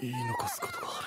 言い残すことがある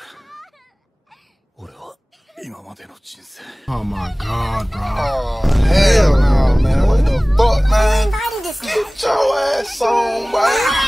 俺は今までの人生 Oh my god, bro. Oh, hell no, man. What the fuck, man? Get your ass on, boy.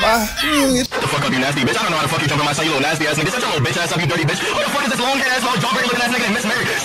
My, you the fuck up, you nasty bitch. I don't know how to fuck you jump in my son, you little nasty ass nigga. Shut your little bitch ass up, you dirty bitch. What the fuck is this long ass, long jumper looking ass nigga and Miss Mary? Shut up, bitch.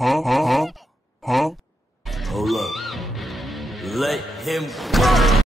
Huh? Huh? Huh? Hold up. Let him go.